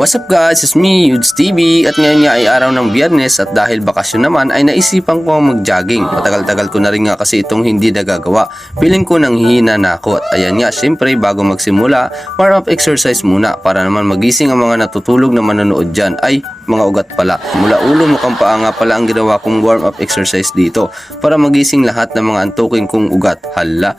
What's up guys, it's me, Yudes TV at ngayon nga ay araw ng biyernes at dahil bakasyon naman ay naisipan ko mag-jogging. Matagal-tagal ko na rin nga kasi itong hindi nagagawa. Piling ko nang hihina na ako at ayan nga, syempre bago magsimula, warm up exercise muna para naman magising ang mga natutulog na manonood dyan ay mga ugat pala. Mula ulo mo kang paa nga pala ang ginawa kong warm up exercise dito para magising lahat ng mga antuking kong ugat. Hala.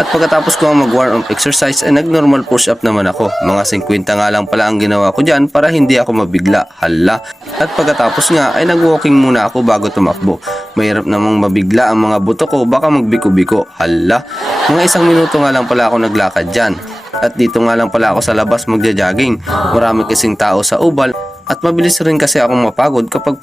At pagkatapos ko ang mag-warm up exercise ay nag-normal push up naman ako. Mga 50 nga lang pala ang ginawa ko dyan para hindi ako mabigla. Hala. At pagkatapos nga ay nag-walking muna ako bago tumakbo. Mahirap namang mabigla ang mga buto ko baka magbiko-biko. Hala. Mga isang minuto nga lang pala ako naglakad dyan. At dito nga lang pala ako sa labas magja-jogging. Marami kasing tao sa ubal at mabilis rin kasi akong mapagod kapag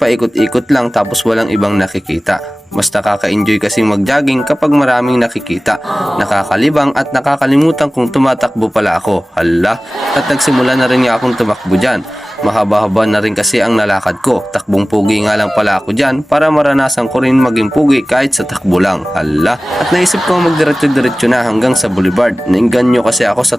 paikot-ikot lang tapos walang ibang nakikita. Mas nakaka-enjoy kasi mag-jogging kapag maraming nakikita. Nakakalibang at nakakalimutan kung tumatakbo pala ako. Hala. At nagsimula na rin nga akong tumakbo dyan. Mahaba-haba na rin kasi ang nalakad ko. Takbong pugi nga lang pala ako dyan para maranasan ko rin maging pugi kahit sa takbo lang. Hala. At naisip ko magdiretso-diretso na hanggang sa boulevard. Nainganyo kasi ako sa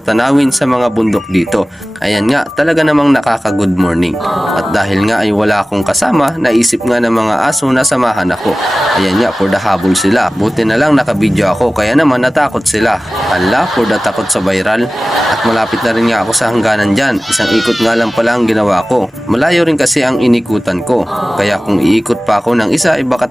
tanawin sa mga bundok dito. Ayan nga, talaga namang nakaka-good morning. At dahil nga ay wala akong kasama, naisip nga ng mga aso na samahan ako. Ayan nga, for the habol sila. Buti na lang nakabidyo ako, kaya naman natakot sila. Hala, for the takot sa viral. At malapit na rin nga ako sa hangganan dyan. Isang ikot nga lang pala ang ginawa ko. Malayo rin kasi ang inikutan ko. Kaya kung iikot pa ako ng isa, ay baka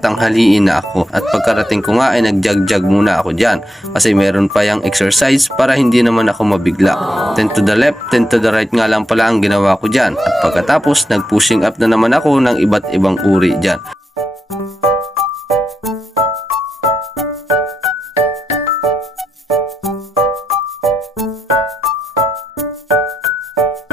tanghaliin na ako. At pagkarating ko nga ay nag-jog-jog muna ako dyan. Kasi meron pa yung exercise para hindi naman ako mabigla. 10 to the left, 10 to the right nga lang pala ang ginawa ko dyan. At pagkatapos, nag-pushing up na naman ako ng iba't ibang uri dyan.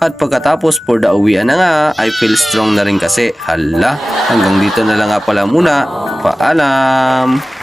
At pagkatapos for the uwian na nga, I feel strong na rin kasi. Hala, hanggang dito na lang nga pala muna. Paalam!